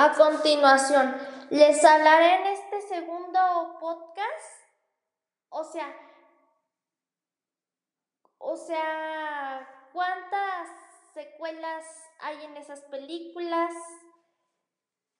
A continuación, les hablaré en este segundo podcast, o sea, o sea, cuántas secuelas hay en esas películas,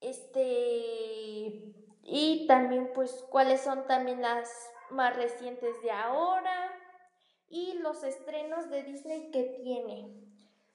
este, y también pues cuáles son también las más recientes de ahora y los estrenos de Disney que tiene.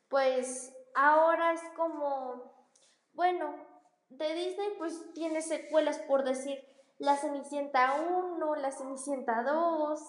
Pues ahora es como, bueno, de Disney pues tiene secuelas por decir La Cenicienta 1, La Cenicienta 2,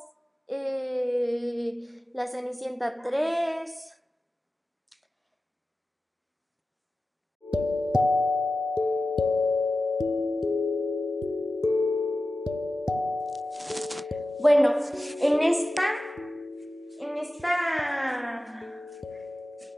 eh, La Cenicienta 3. Bueno, en esta, en esta,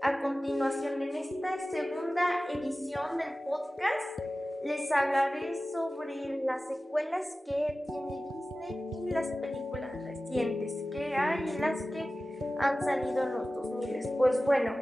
a continuación, en esta segunda edición del podcast, les hablaré sobre las secuelas que tiene Disney y las películas recientes que hay y las que han salido en los 2000. Pues bueno,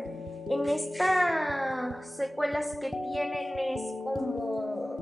en estas secuelas que tienen es como,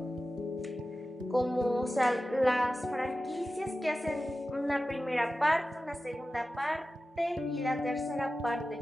como, o sea, las franquicias que hacen una primera parte, una segunda parte y la tercera parte.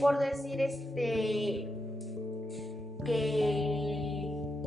Por decir este que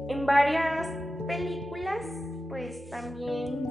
en varias películas pues también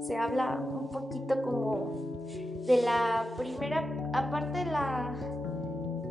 se habla un poquito como de la primera aparte de la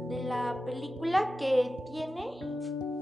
de la película que tiene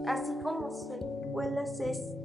así como secuelas es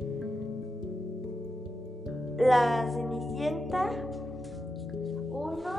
la Cenicienta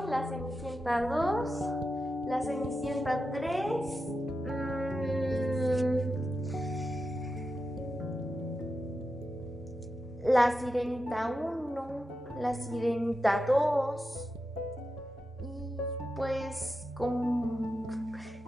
la Cenicienta 2, la Cenicienta 3, mm, la Sirenita 1, la Sirenita 2 y pues como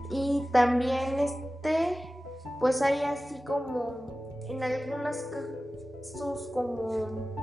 y también este pues hay así como en algunas sus como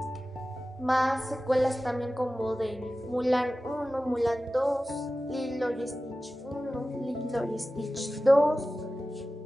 más secuelas también como de Mulan 1, Mulan 2, Lilo y Stitch 1, Lilo y Stitch 2,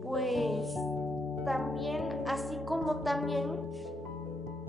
pues también, así como también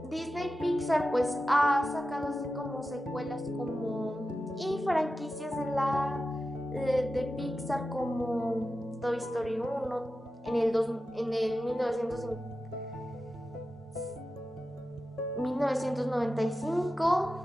Disney Pixar pues ha sacado así como secuelas como y franquicias de la de, Pixar como Toy Story 1 en el, dos, en el 1950 1995,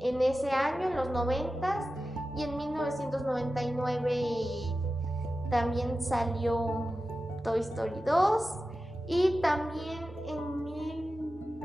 en ese año, en los 90 y en 1999 también salió Toy Story 2 y también en,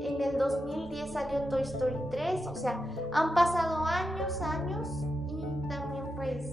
en el 2010 salió Toy Story 3, o sea, han pasado años, años y también pues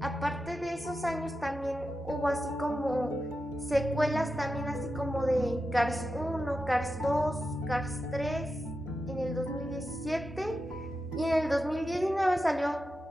aparte de esos años también hubo así como secuelas también así como de Cars 1, Cars 2, Cars 3 en el 2017 y en el 2019 salió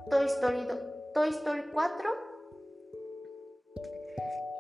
Toy Story, Toy Story 4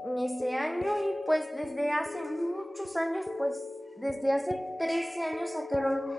en ese año y pues desde hace muchos años, pues desde hace 13 años sacaron,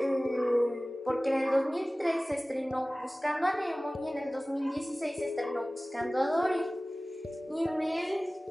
eh, porque en el 2003 se estrenó Buscando a Nemo y en el 2016 se estrenó Buscando a Dory y en el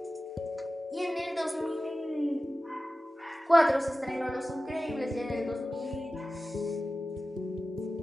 en el 2004 se estrenó Los Increíbles y en el 2000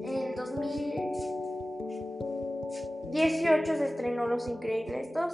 en el 2018 se estrenó Los Increíbles 2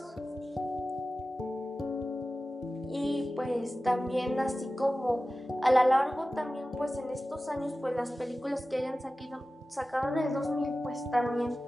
y pues también así como a lo largo también pues en estos años pues las películas que hayan sacado, sacado en el 2000 pues también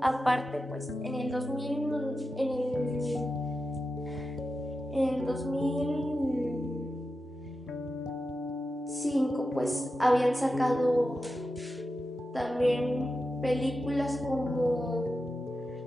aparte pues en el 2000 en el en 2005 pues habían sacado también películas como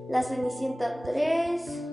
La Cenicienta 3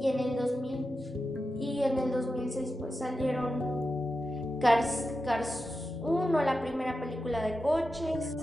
y en el 2000 y en el 2006 pues salieron Cars, Cars 1, la primera película de coches.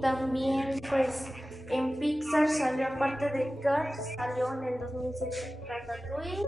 También pues en Pixar salió aparte de Cars, salió en el 2007 Ratatouille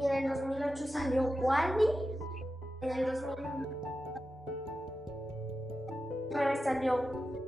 y en el 2008 salió Wally, en el 2009 salió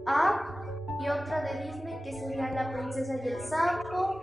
Up y otra de Disney que sería La princesa y el sapo.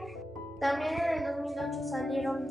También en el 2008 salieron,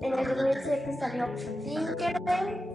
en el 2007 salió Tinkerbell.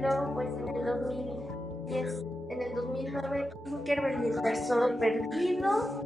Luego pues en el 2010, en el 2009 Tinkerbell y el tesoro perdido.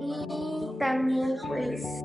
Y también pues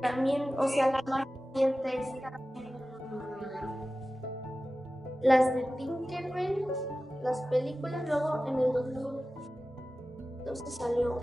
también, o sea, la más reciente es las de Tinkerbell, las películas, luego en el 2012 salió,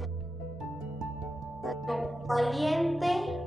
salió Valiente,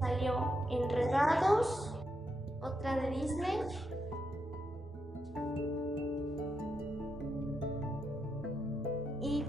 salió Enredados,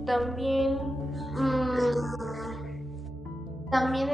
también, mmm, también,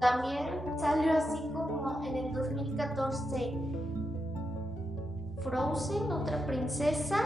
también salió así como en el 2014 Frozen, otra princesa.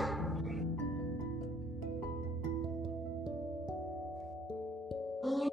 Y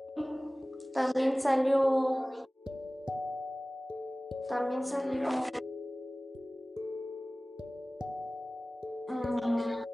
también salió. También salió. Um,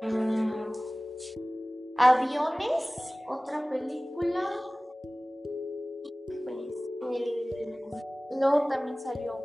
aviones, otra película. Luego también salió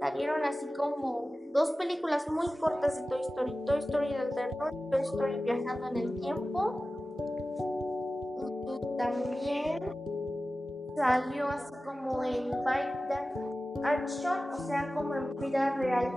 salieron así como dos películas muy cortas de Toy Story, Toy Story del terror, Toy Story viajando en el tiempo. Y también salió así como en Bike Action, o sea, como en vida real,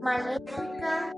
Maléfica.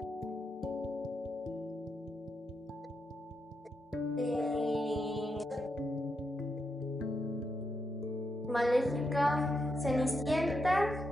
Maléfica, Cenicienta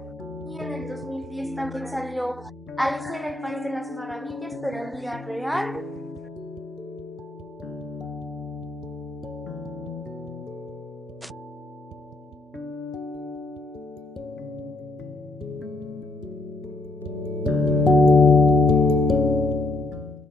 y en el 2010 también salió Alicia en el País de las Maravillas, pero en vida real.